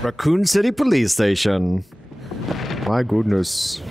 Raccoon City Police Station. My goodness.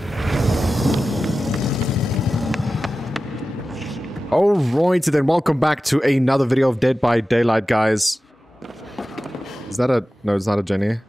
Alright, then welcome back to another video of Dead by Daylight, guys. Is that a... No, it's not a Jenny.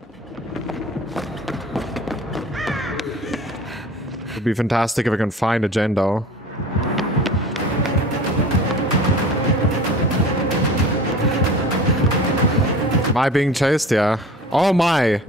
It would be fantastic if I can find a Jen, though. Am I being chased? Yeah. Oh my!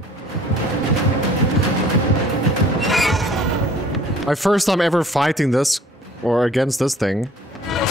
My first time ever fighting this, or against this thing.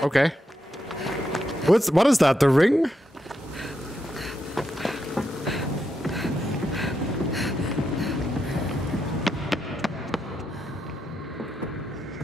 Okay. What's, what is that, the ring?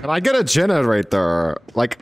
Can I get a generator? Like...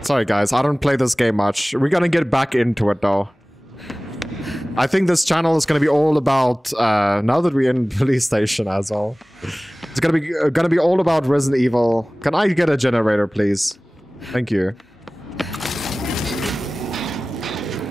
Sorry guys, I don't play this game much. We're gonna get back into it though. I think this channel is gonna be all about, uh, now that we're in police station as well. It's gonna be, uh, gonna be all about Resident Evil. Can I get a generator, please? Thank you.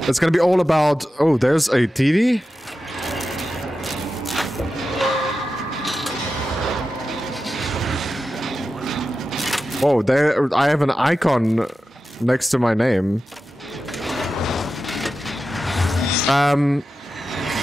It's gonna be all about, oh, there's a TV? Oh, there, I have an icon next to my name. Um,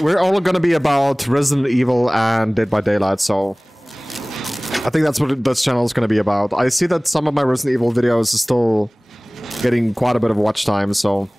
we're all gonna be about Resident Evil and Dead by Daylight, so... I think that's what this channel is gonna be about. I see that some of my Resident Evil videos are still getting quite a bit of watch time, so...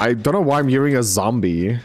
I don't know why I'm hearing a zombie.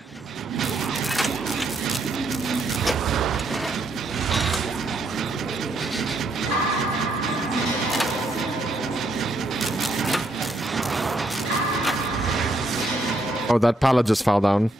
Oh, that pallet just fell down.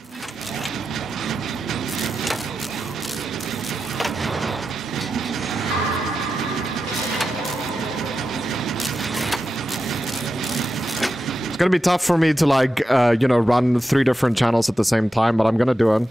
It's gonna be tough for me to like, uh, you know, run three different channels at the same time, but I'm gonna do it.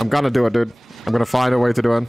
I'm gonna do it, dude. I'm gonna find a way to do it.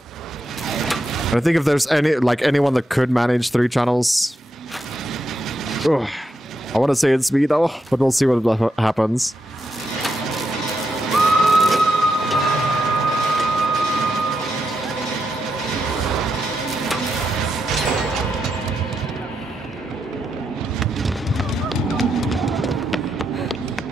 And I think if there's any, like, anyone that could manage three channels... Ugh. I want to say it's me though, but we'll see what happens.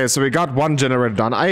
Okay, so we got one generator done. I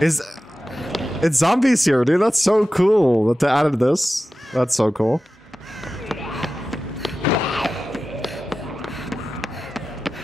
is it's zombies here, dude. That's so cool that they added this. That's so cool.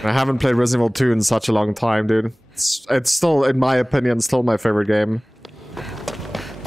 I haven't played Resident Evil 2 in such a long time, dude. It's, it's still, in my opinion, still my favorite game.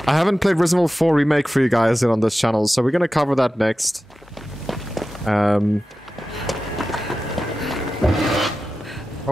I haven't played Resident Evil 4 Remake for you guys in on this channel, so we're gonna cover that next. Um,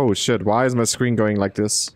Oh shit, why is my screen going like this?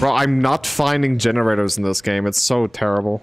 Bro, I'm not finding generators in this game. It's so terrible.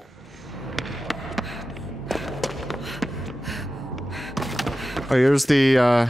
Oh, here's the, uh...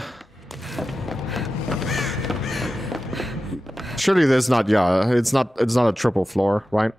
Surely there's not, yeah, it's not, it's not a triple floor, right?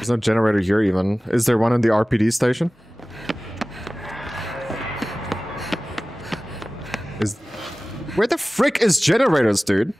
There's no generator here even. Is there one in the RPD station? Is... Where the frick is generators, dude?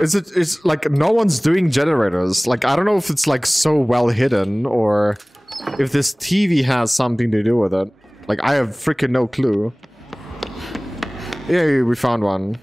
Is it, is like, no one's doing generators. Like, I don't know if it's like so well hidden or if this TV has something to do with it. Like, I have freaking no clue. Yeah, we found one.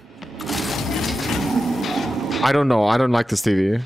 I don't know. I don't like this TV.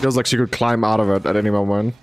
Feels like she could climb out of it at any moment.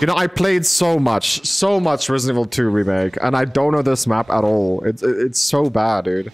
You know, I played so much, so much Resident Evil 2 Remake, and I don't know this map at all. It's, it's so bad, dude.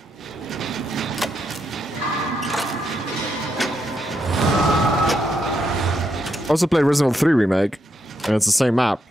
Also played Resident Evil 3 Remake, and it's the same map.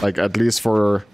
Like, at least for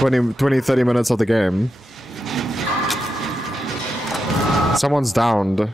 20, 20 30 minutes of the game. Someone's downed. I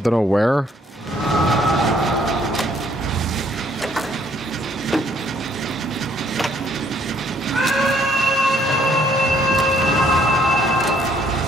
don't know where.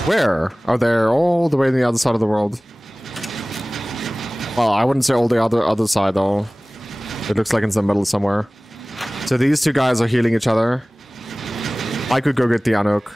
Where? Are they all the way on the other side of the world? Well, I wouldn't say all the other other side though. It looks like it's in the middle somewhere. So these two guys are healing each other. I could go get the Anuk.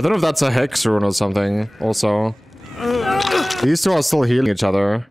I don't know if that's a hex ruin or something, also. These two are still healing each other.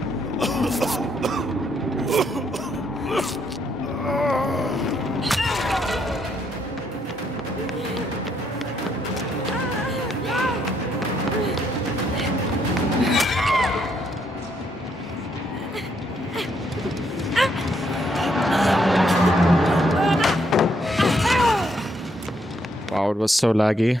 So laggy.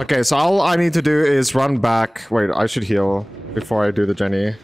Okay, so all I need to do is run back. Wait, I should heal before I do the Jenny.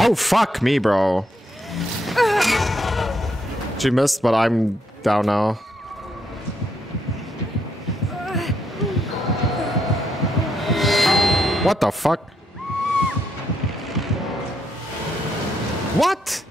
Oh, fuck me, bro. She missed, but I'm down now. What the fuck? What?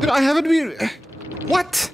Dude, I haven't been... What?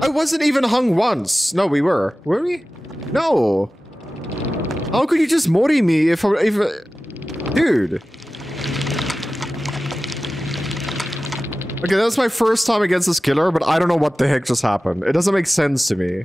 I wasn't even hung once. No, we were. Were we? No. How could you just mori me if... I- if Dude. Okay, that was my first time against this killer, but I don't know what the heck just happened. It doesn't make sense to me.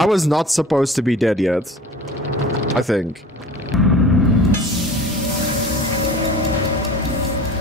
I was not supposed to be dead yet. I think.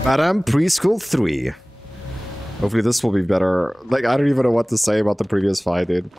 Badham Preschool 3. Hopefully this will be better. Like, I don't even know what to say about the previous fight, dude.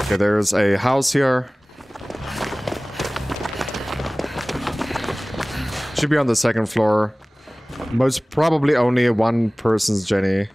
Okay, there's a house here. Should be on the second floor. Most probably only one person's Jenny.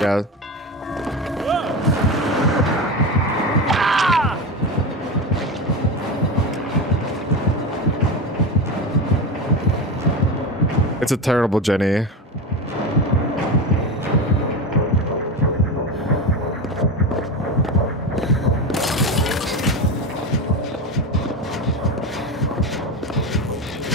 Yeah. It's a terrible Jenny.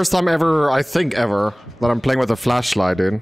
First time ever, I think ever, that I'm playing with a flashlight, dude.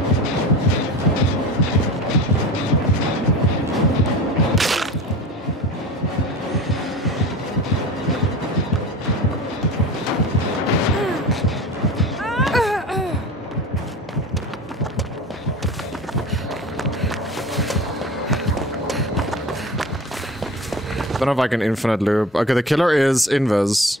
Don't know if infinite loop. Okay, the killer is invis.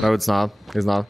No, it's not. He's not.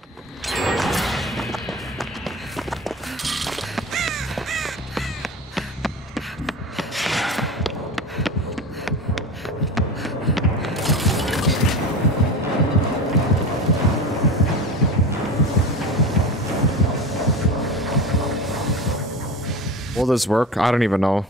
Will this work? I don't even know.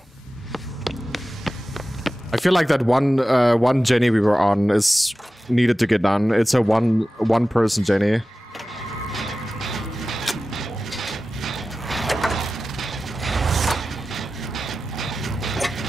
I feel like that one uh, one Jenny we were on is needed to get done. It's a one one person Jenny.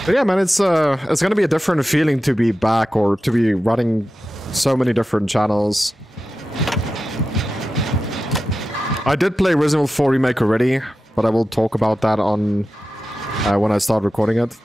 But yeah, man, it's uh, it's gonna be a different feeling to be back or to be running so many different channels. I did play Resident Evil 4 Remake already, but I will talk about that on uh, when I start recording it.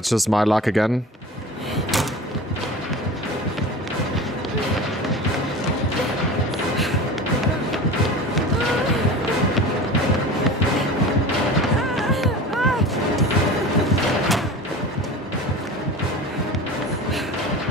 That's just my luck again.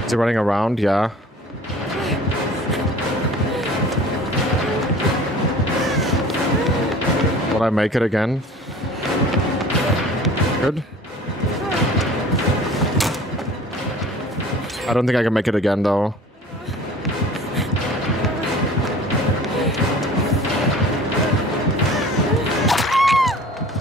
Is he running around? Yeah. Will I make it again? Good. I don't think I can make it again, though.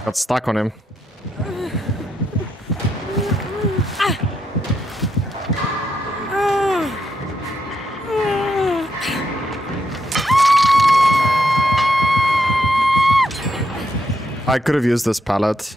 Got stuck on him. I could have used this pallet.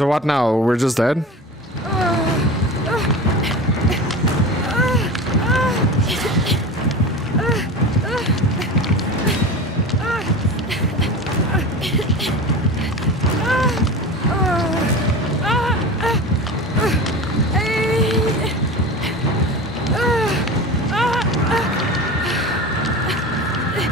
So what now? We're just dead?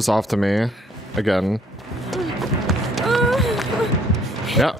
Killer's after me. Again. Yeah.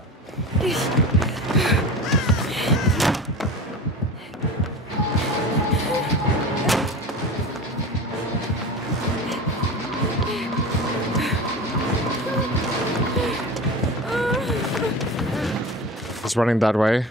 It's running that way.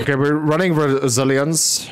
Okay, we're running resilience.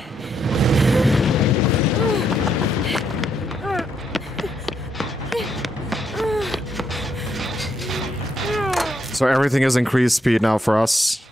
So everything is increased speed now for us.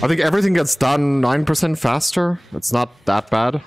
I think everything gets done 9% faster. It's not that bad.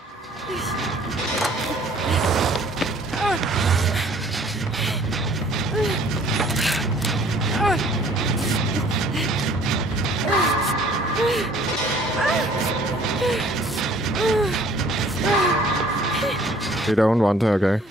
You don't want to, okay.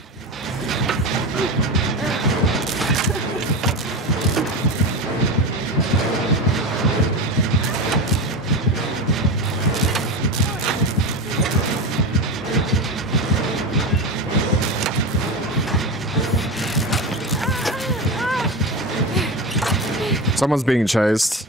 Someone's being chased.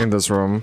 In this room.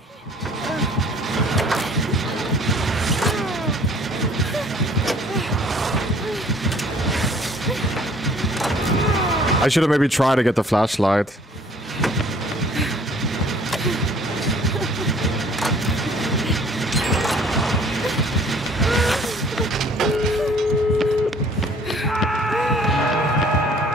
I should have maybe tried to get the flashlight.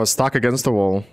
Was stuck against the wall.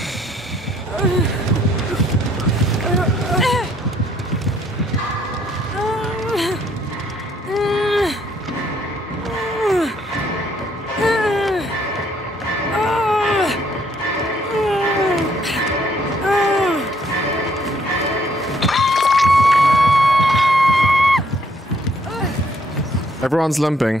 Limping.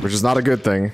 Which is not a good thing.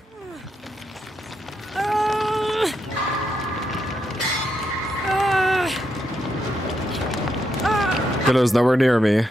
Killer's nowhere near me.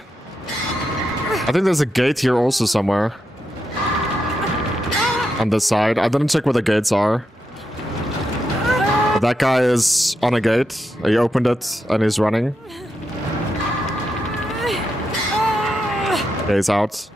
I think there's a gate here also somewhere. On this side. I didn't check where the gates are. But that guy is on a gate. He opened it and he's running. Okay, he's out.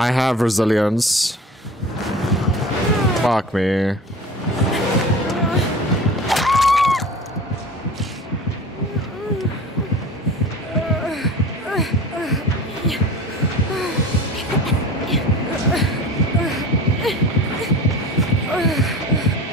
I have resilience. Fuck me.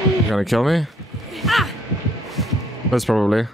You gonna kill me? Most probably.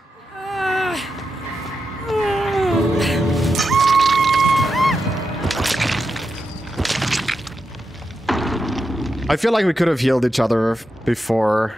I feel like we could have healed each other before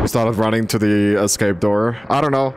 we started running to the escape door. I don't know.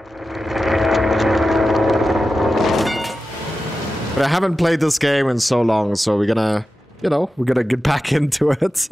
But I haven't played this game in so long, so we're gonna, you know, we're gonna get back into it.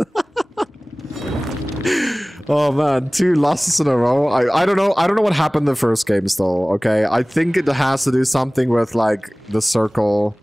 Oh man, two losses in a row. I, I don't know. I don't know what happened the first game still, okay? I think it has to do something with like the circle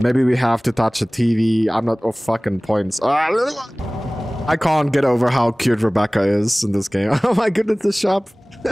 Maybe we have to touch a TV. I'm not... Oh, fucking points. I can't get over how cute Rebecca is in this game. Oh my goodness, the shop.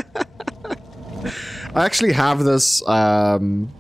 I actually have this... Um,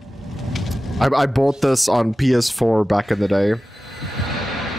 I, I bought this on PS4 back in the day.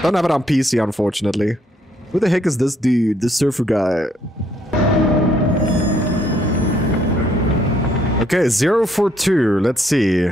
Don't have it on PC, unfortunately. Who the heck is this dude? The surfer guy. Okay, 0 for 2. Let's see.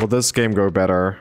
Will this game go better?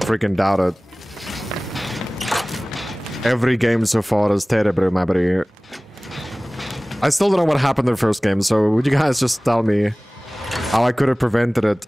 Freaking doubt it. Every game so far is terrible, my buddy. I still don't know what happened in the first game, so would you guys just tell me how I could have prevented it?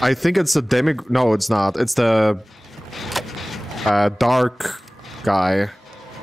I think it's a demi- no, it's not. It's the uh, dark guy.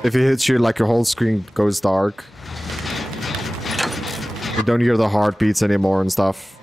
If he hits you, like your whole screen goes dark. You don't hear the heartbeats anymore and stuff.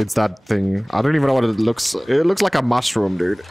It's that thing. I don't even know what it looks... It looks like a mushroom, dude.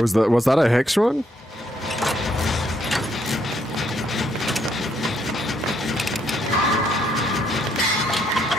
Was that was that a hex ruin?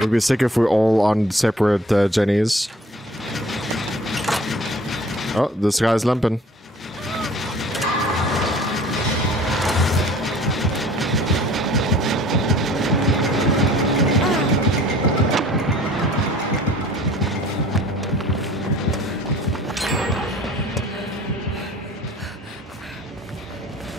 Would be sick if we're all on separate uh, Jennies. Oh, this guy's limping.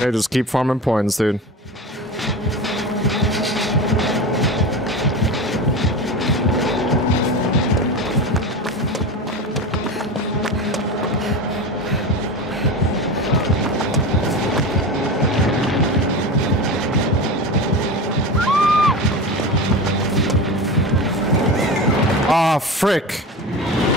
Okay, just keep farming points, dude.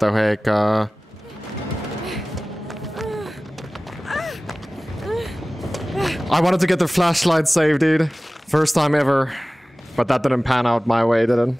Heck? Uh... I wanted to get the flashlight saved, dude. First time ever. But that didn't pan out my way, did it?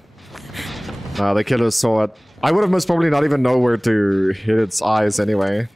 Uh, the killer saw it. I would have most probably not even know where to hit its eyes anyway.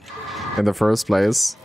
In the first place.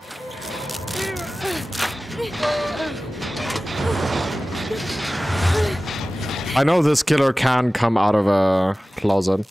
I know this killer can come out of a closet.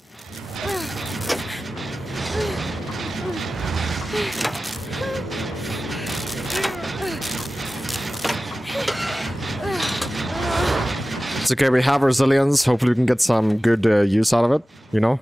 It's okay, we have resilience. Hopefully we can get some good uh, use out of it, you know?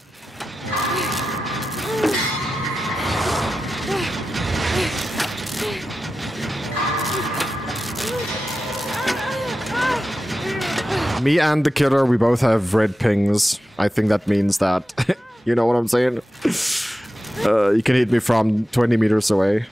Me and the killer, we both have red pings. I think that means that, you know what I'm saying? Uh, you can hit me from 20 meters away.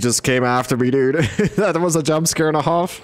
Just came after me, dude. that was a jump scare and a half.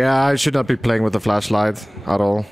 Yeah, I should not be playing with the flashlight at all.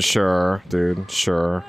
Sure, dude, sure.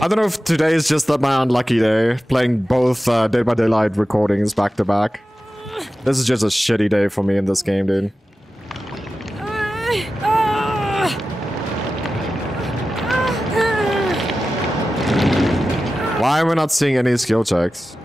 I don't know if today is just my unlucky day, playing both uh, Dead by Daylight recordings back to back. This is just a shitty day for me in this game, dude. Why I not seeing any skill checks?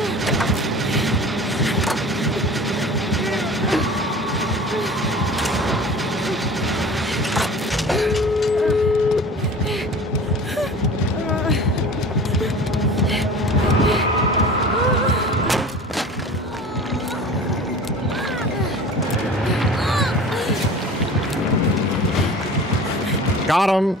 Got him.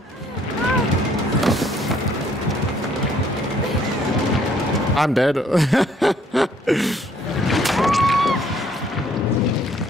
I'm dead.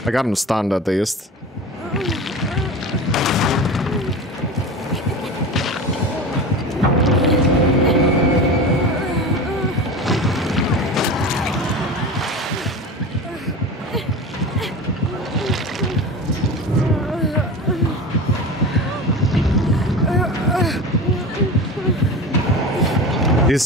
I got him stunned at least.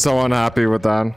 so unhappy with that.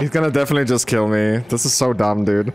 He's gonna definitely just kill me. This is so dumb, dude.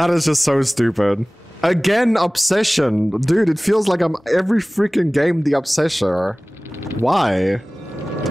That is just so stupid. Again, obsession. Dude, it feels like I'm every freaking game the obsessor. Why?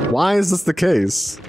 Why is this the case?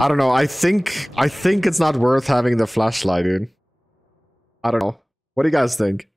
I don't know. I think I think it's not worth having the flashlight, dude. I don't know. What do you guys think?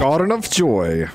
Garden of Joy.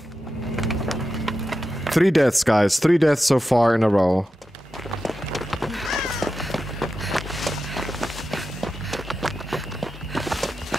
Three deaths, guys. Three deaths so far in a row.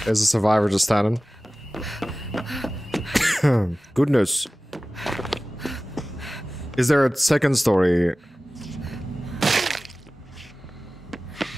There's a survivor just standing. Goodness. Is there a second story?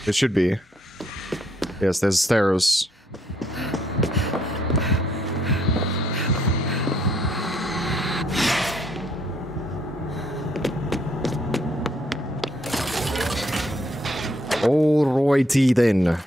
It should be. Yes, there's stairs. Alrighty then.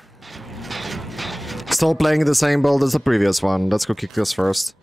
Still playing the same build as the previous one. Let's go kick this first.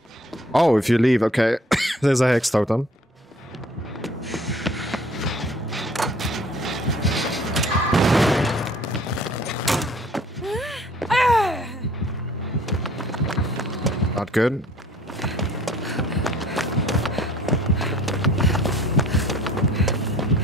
Oh, if you leave, okay. There's a hex totem. Not good.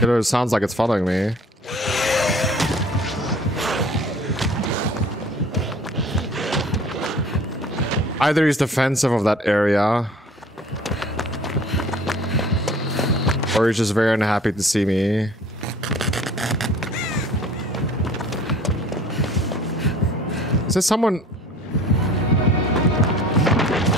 It sounds like it's following me. Either he's defensive of that area. Or he's just very unhappy to see me. Is there someone...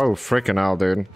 Oh, freaking hell, dude.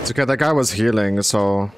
It's okay, that guy was healing, so...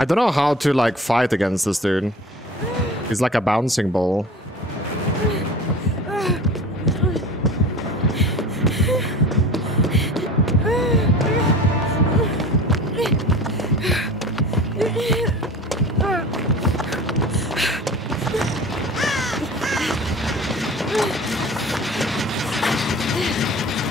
I don't know how to like fight against this dude. He's like a bouncing ball.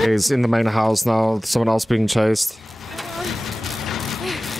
He's in the main house now, someone else being chased.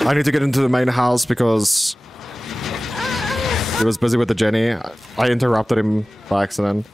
I need to get into the main house because he was busy with the Jenny. I interrupted him by accident.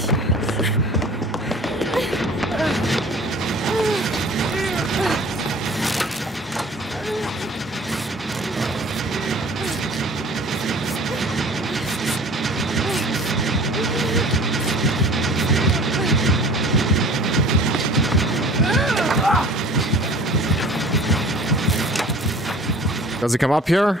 He come up here?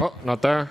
Oh, not there.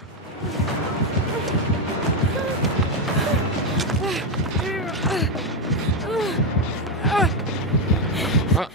Ah,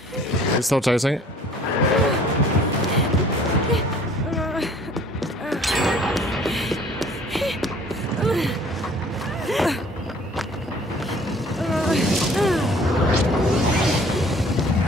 he's still chasing.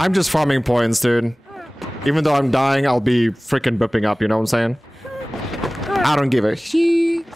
I'm just farming points, dude. Even though I'm dying, I'll be freaking booping up, you know what I'm saying? I don't give a he.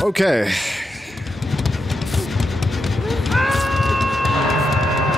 Okay.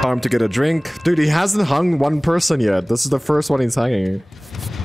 Time to get a drink. Dude, he hasn't hung one person yet. This is the first one he's hanging.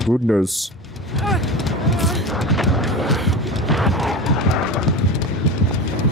Goodness.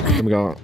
Let me go.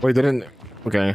Wait, didn't... Okay.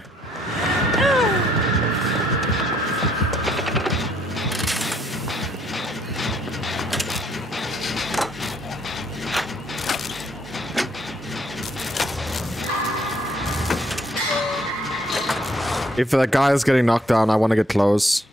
If that guy is getting knocked down, I want to get close.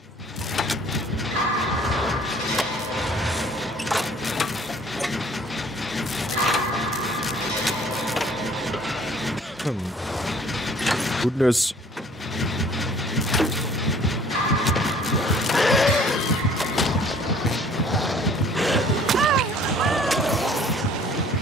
Hmm. Goodness.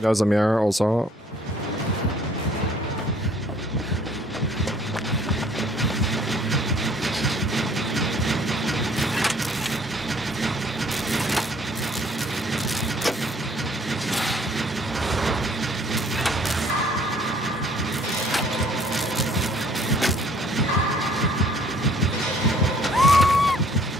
There's a mirror also.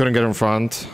Couldn't get in front.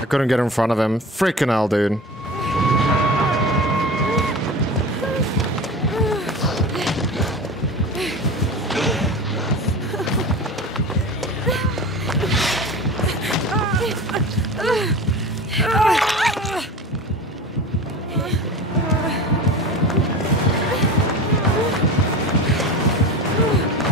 I couldn't get in front of him. Freaking hell, dude.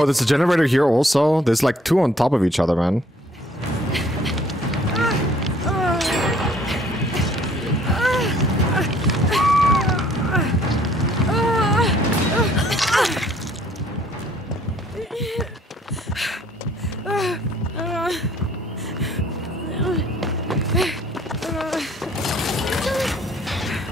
Oh, there's a generator here also. There's like two on top of each other, man.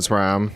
Knows where I am.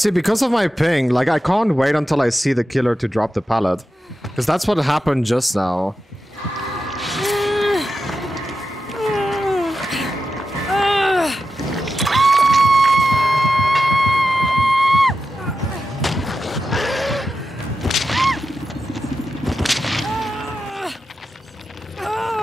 See, because of my ping, like, I can't wait until I see the killer to drop the pallet. Because that's what happened just now.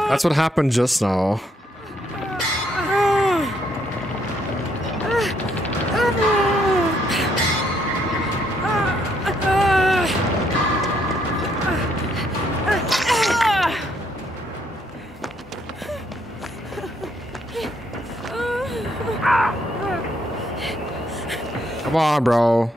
That's what happened just now. On, bro.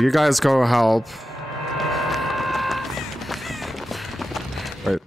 You guys go help. Wait.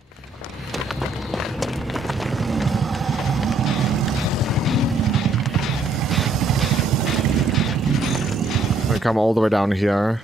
I'm come all the way down here.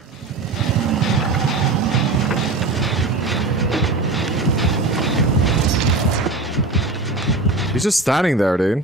He's just standing there, dude.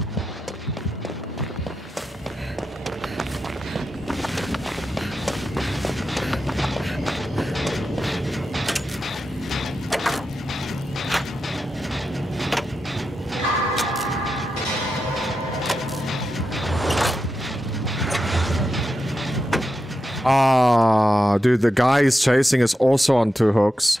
Dude, the guy he's chasing is also on two hooks.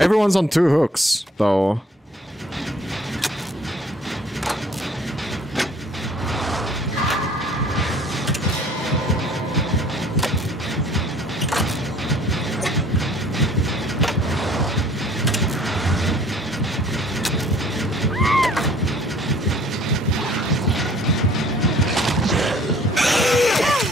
Everyone's on two hooks, though.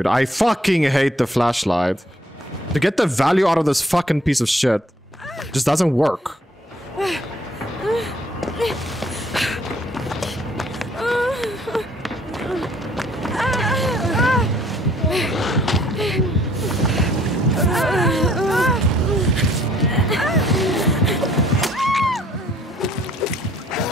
Dude. I fucking hate the flashlight. To get the value out of this fucking piece of shit just doesn't work.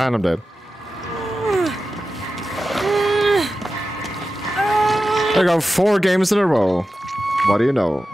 And I'm dead. There go, four games in a row. What do you know?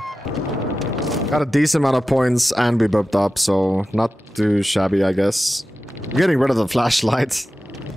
Got a decent amount of points and we bumped up, so not too shabby, I guess. I'm getting rid of the flashlight.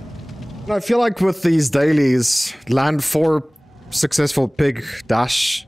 I feel like with these dailies, land four successful pig dash,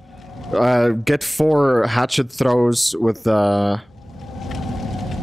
uh, get four hatchet throws with, uh,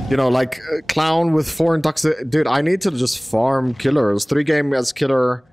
you know, like uh, clown with four intoxic. Dude, I need to just farm killers. Three game as killer.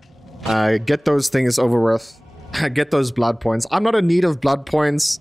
Uh, get those things over with. get those blood points. I'm not in need of blood points.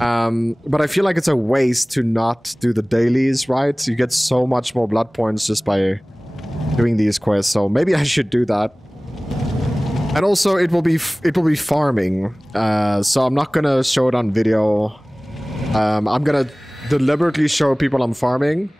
Um, but I feel like it's a waste to not do the dailies, right? You get so much more blood points just by doing these quests. So maybe I should do that. And also, it will be it will be farming. Uh, so I'm not gonna show it on video. Um, I'm gonna deliberately show people I'm farming,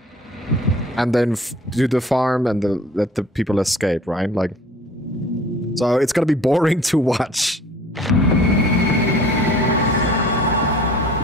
and then do the farm and the, let the people escape, right? Like, so it's gonna be boring to watch.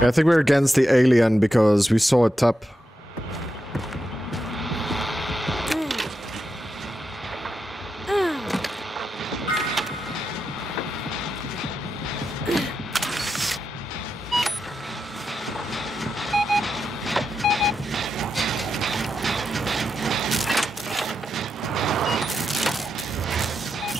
I think we're against the alien because we saw it up.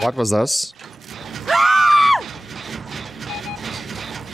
What was this?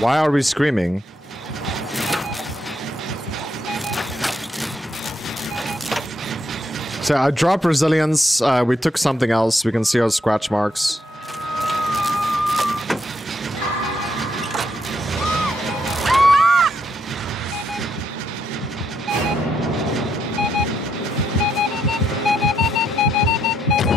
Why are we screaming? So I dropped resilience. Uh, we took something else. We can see our scratch marks.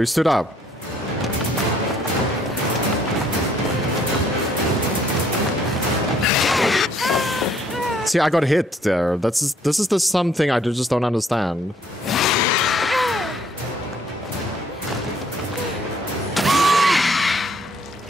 He stood up. See, I got hit there. That's this is the something I just don't understand.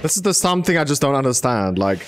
This is the something I just don't understand. Like,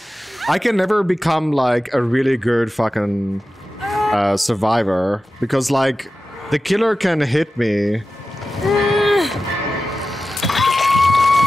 I can never become like a really good fucking uh, survivor because like the killer can hit me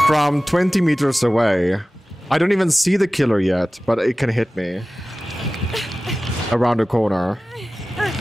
from 20 meters away. I don't even see the killer yet, but it can hit me around the corner.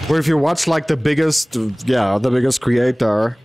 Where if you watch like the biggest, yeah, the biggest creator,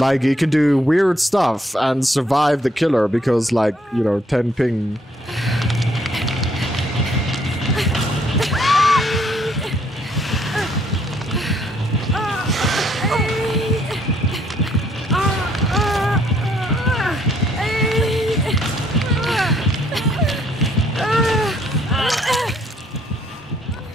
like he can do weird stuff and survive the killer because like, you know, 10 ping.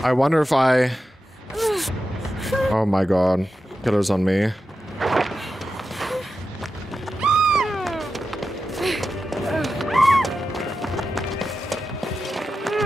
I wonder if I... Oh my god. Killer's on me.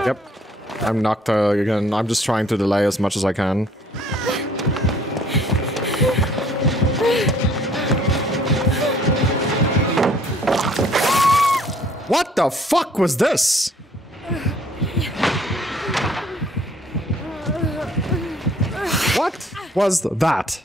Yep. I'm knocked uh, again. I'm just trying to delay as much as I can. What the fuck was this? Was that?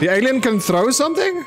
The alien can throw something?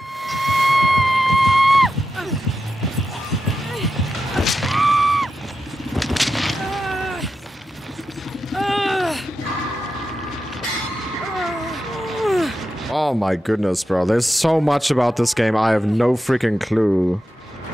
Oh my goodness, bro. There's so much about this game I have no freaking clue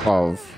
of.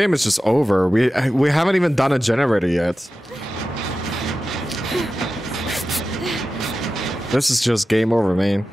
Game is just over. We we haven't even done a generator yet. This is just game over, man.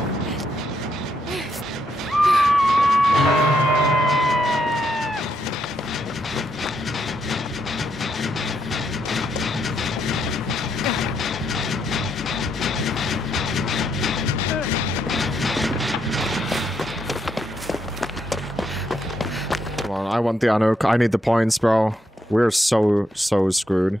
I need the points, bro. We're so, so screwed.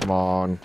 Come on.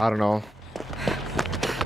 I don't know.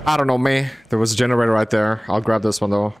I don't know, me. There was a generator right there. I'll grab this one, though.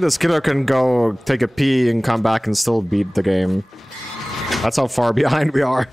This killer can go take a pee and come back and still beat the game. That's how far behind we are.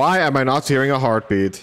Why am I not hearing a heartbeat?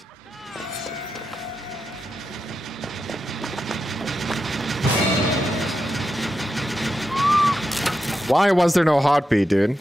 Why was there no heartbeat, dude?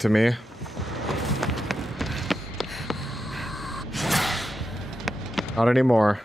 To me. Not anymore.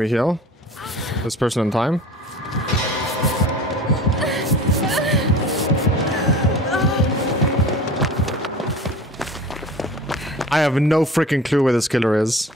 We heal? This person in time? I have no freaking clue where this killer is.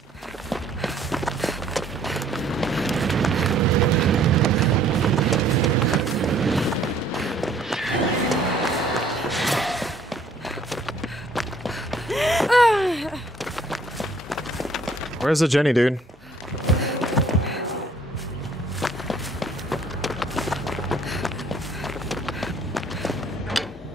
Where's the Jenny, dude?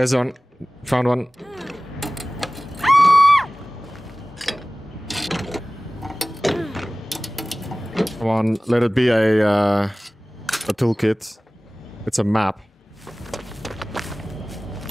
There's one. Found one. Come on, let it be a uh, a toolkit. It's a map.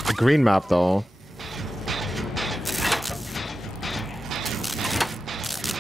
A green map, though.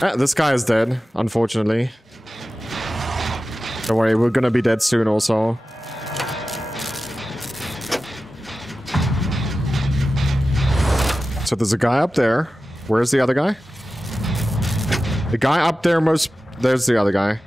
Ah, this guy is dead, unfortunately. Don't worry, we're gonna be dead soon also. So there's a guy up there. Where's the other guy? The guy up there most... There's the other guy.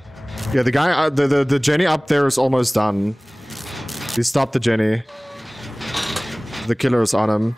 Yeah, the guy... Uh, the, the, the Jenny up there is almost done. He stopped the Jenny. The killer is on him.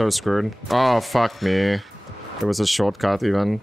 So screwed. Oh, fuck me. It was a shortcut even.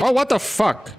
Oh, what the fuck?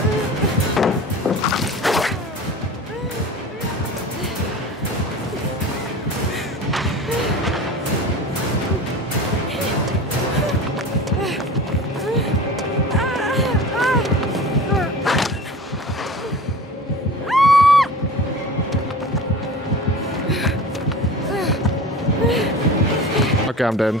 I'm dead.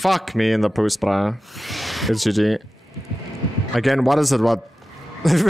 Fuck me in the post, bruh. It's GG. Again, what is it? What? he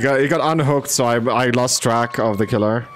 got got unhooked, so I I lost track of the killer.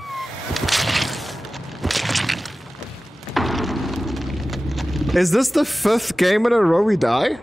Is this the fifth game in a row we die?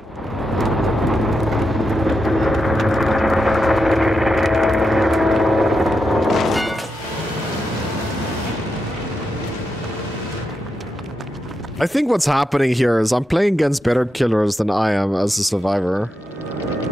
I think what's happening here is I'm playing against better killers than I am as a survivor.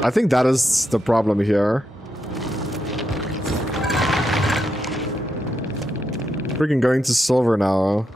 I think that is the problem here. Freaking going to silver now.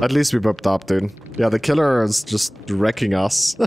At least we whipped up, dude. Yeah, the killer is just wrecking us.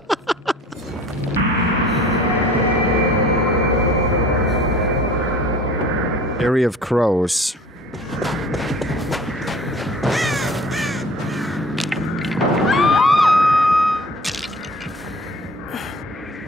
Area of crows.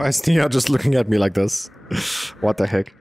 Why is Nea just looking at me like this? what the heck?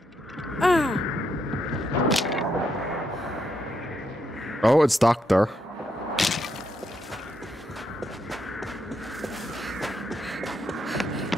Oh, it's Doctor.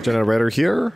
Generator here.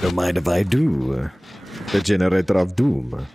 Don't mind if I do. The generator of doom.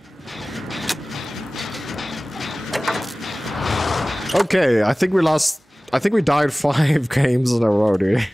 Okay, I think we lost... I think we died five games in a row, dude.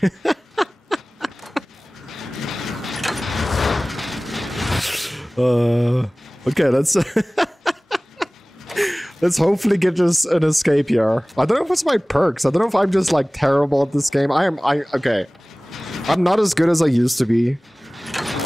uh, okay, let's... let's hopefully get us an escape here. I don't know if it's my perks. I don't know if I'm just, like, terrible at this game. I am... I Okay. I'm not as good as I used to be.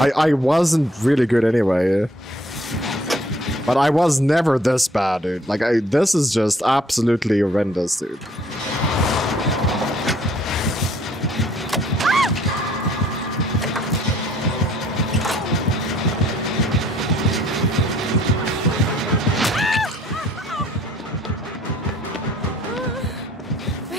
I, I wasn't really good anyway. But I was never this bad, dude. Like, I, this is just absolutely horrendous, dude.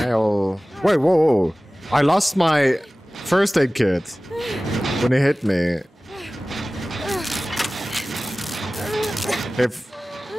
Hell. Oh. Wait, whoa, whoa. I lost my first aid kit when it hit me. If...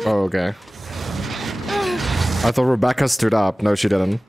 Oh, okay. I thought Rebecca stood up. No, she didn't.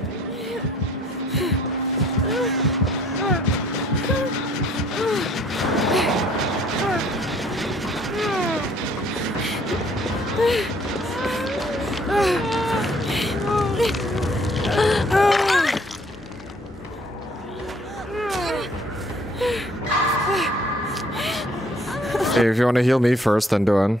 Hey, if you want to heal me first, then do it.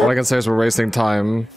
All I can say is we're wasting time.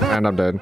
And I'm dead.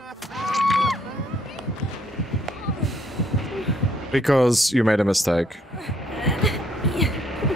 Because you made a mistake.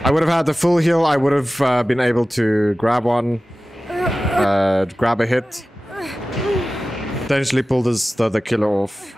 I would have had the full heal. I would have uh, been able to grab one. Uh, grab a hit. Potentially pull this, the, the killer off.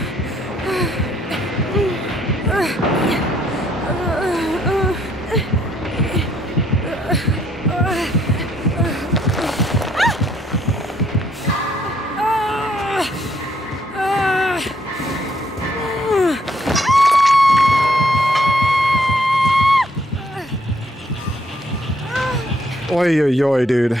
Oi, oi, oi, dude.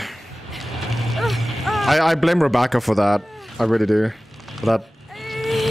I, I blame Rebecca for that. I really do. For that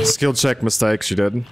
skill check mistake she did.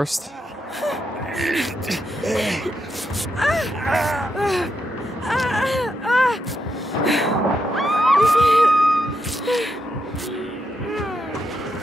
First?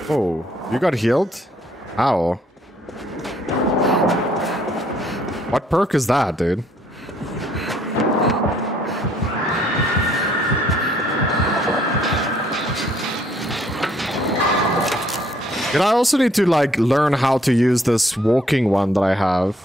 Oh, you got healed? How? What perk is that, dude? And I also need to like learn how to use this walking one that I have.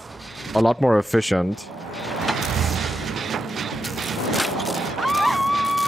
A lot more efficient.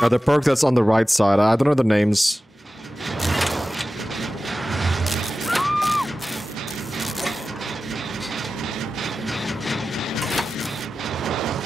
Uh, the perk that's on the right side. I don't know the names.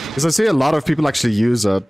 Because I see a lot of people actually use it.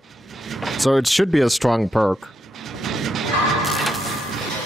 So it should be a strong perk.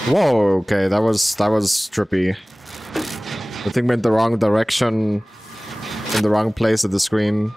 Whoa, okay, that was that was trippy. The thing went the wrong direction in the wrong place of the screen.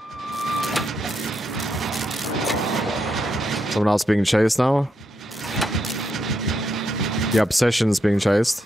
Someone else being chased now? The obsession's being chased.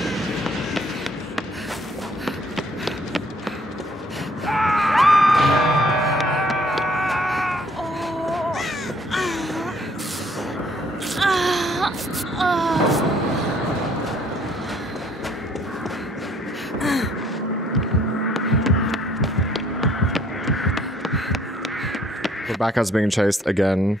Rebecca's being chased again.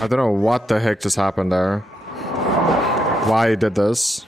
I don't know what the heck just happened there. Why he did this.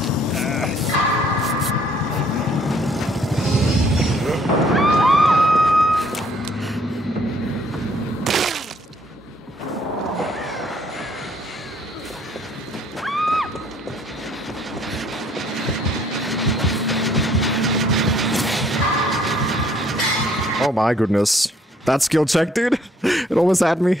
My goodness. That skill check, dude. it almost had me.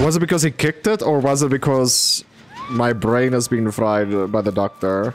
Was it because he kicked it, or was it because my brain has been fried by the doctor?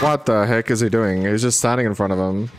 What the heck is he doing? He's just standing in front of him.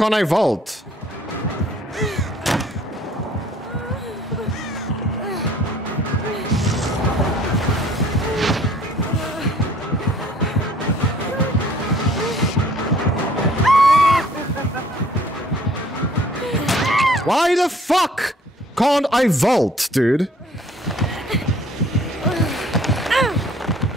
Can't I vault? Why the fuck can't I vault, dude?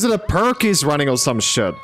Is it a perk he's running or some shit?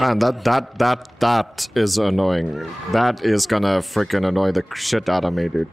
Man, that that that that is annoying. That is gonna freaking annoy the shit out of me, dude.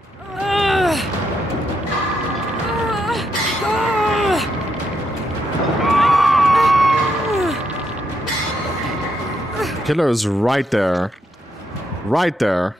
Killer is right there. Right there.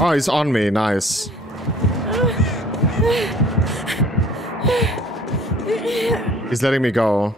Oh, he's on me. Nice. He's letting me go.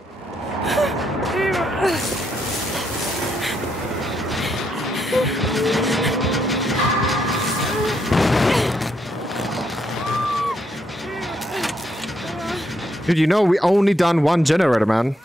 Dude, you know, we only done one generator, man.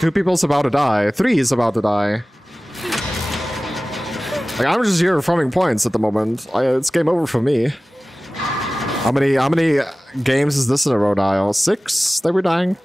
Two people's about to die. Three is about to die. Like, I'm just here farming points at the moment. I, it's game over for me. How many, how many games is this in a row now? Six that we're dying?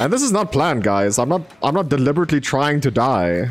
And this is not planned, guys. I'm not, I'm not deliberately trying to die.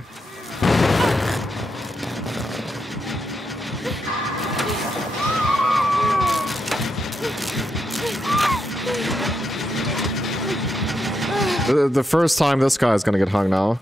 The, first time this guy is gonna get hung now.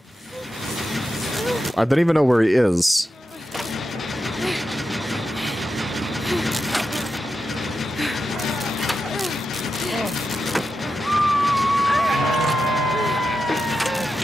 I don't even know where he is.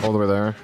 All the way there.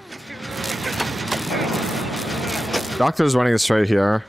Doctor's running straight here.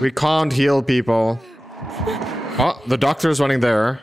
We can't heal people. Oh, the doctor's running there.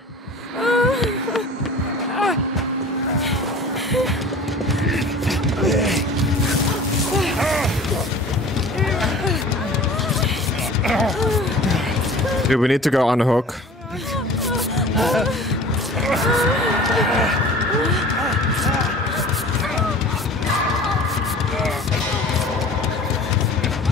Dude, we need to go unhook.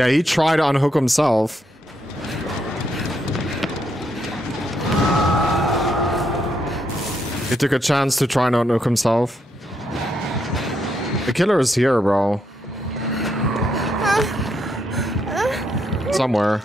Yeah, he tried to unhook himself. He took a chance to try and unhook himself. The killer is here, bro. Somewhere.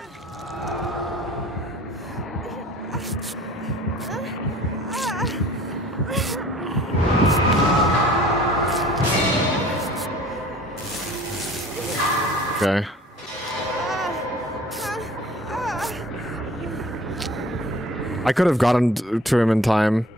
I could have gotten to him in time.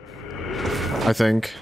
I think.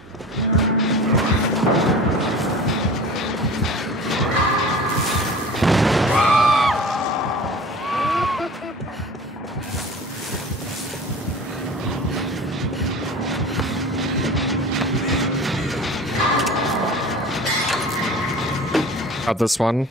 Got this one.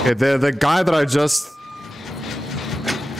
Okay, the the guy that I just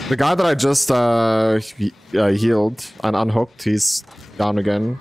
the guy that I just uh, he, uh, healed and unhooked, he's down again.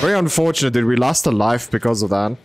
Very unfortunate, dude. We lost a life because of that.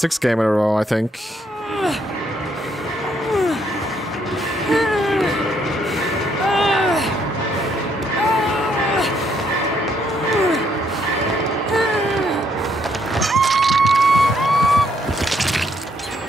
Six game in a row, I think.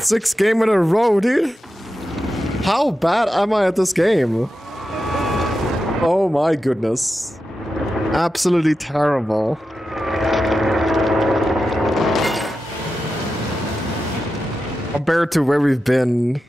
Six game in a row, dude. How bad am I at this game? Oh my goodness. Absolutely terrible. Compared to where we've been,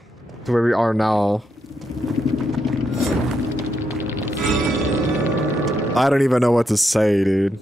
to where we are now. I don't even know what to say, dude.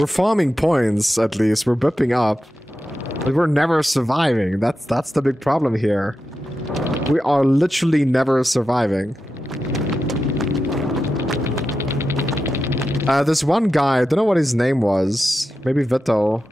We're farming points, at least. We're pipping up. But we're never surviving. That's that's the big problem here. We are literally never surviving. Uh, this one guy, I don't know what his name was. Maybe Vito.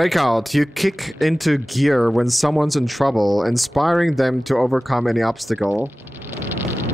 Breakout, you kick into gear when someone's in trouble, inspiring them to overcome any obstacle.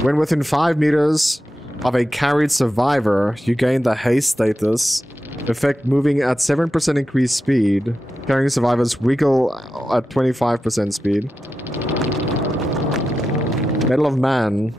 When within 5 meters of a carried survivor, you gain the haste status. Effect moving at 7% increased speed. Carrying survivors wiggle at 25% speed. Mettle of Man.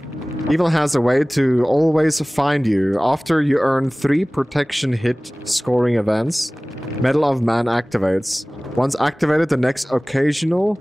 Evil has a way to always find you. After you earn 3 protection hit scoring events, Mettle of Man activates. Once activated, the next occasional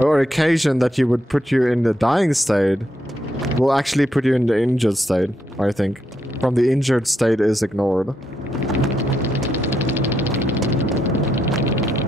or occasion that you would put you in the dying state will actually put you in the injured state, I think. From the injured state is ignored.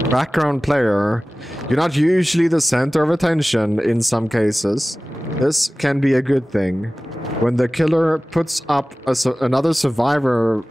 Background player. You're not usually the center of attention in some cases. This can be a good thing. When the killer puts up su another survivor,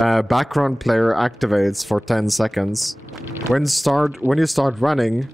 uh, background player activates for 10 seconds. When start when you start running,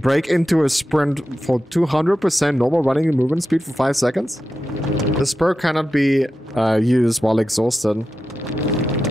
break into a sprint for 200% normal running and movement speed for 5 seconds. The spur cannot be uh, used while exhausted.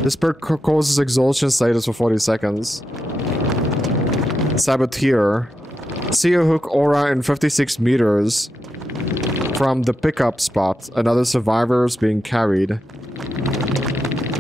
This spur causes exhaustion status for 40 seconds. Saboteur. See a hook aura in 56 meters from the pickup spot. Another survivor is being carried.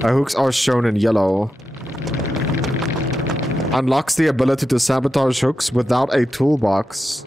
Uh, hooks are shown in yellow. Unlocks the ability to sabotage hooks without a toolbox.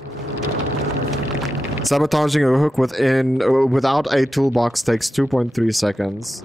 Sabotaging a hook within without a toolbox takes 2.3 seconds.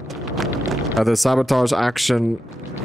Uh, the sabotage action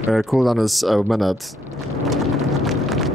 uh, cooldown is a minute.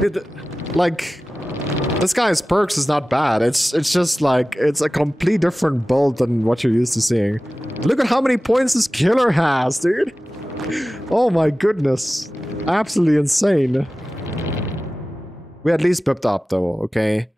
It, like, this guy's perks is not bad. It's it's just like it's a complete different build than what you're used to seeing. Look at how many points this killer has, dude. Oh my goodness. Absolutely insane. We at least pipped up though, okay?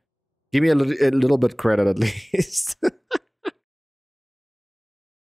Give me a, li a little bit credit at least.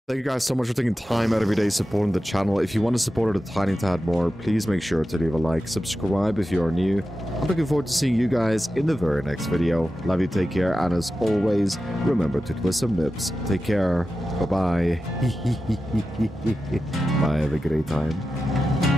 Thank you guys so much for taking time out of your day supporting the channel. If you want to support it a tiny tad more, please make sure to leave a like, subscribe if you are new. I'm looking forward to seeing you guys in the very next video. Love you, take care, and as always, remember to twist some nips. Take care. Bye-bye. Bye, have a great time.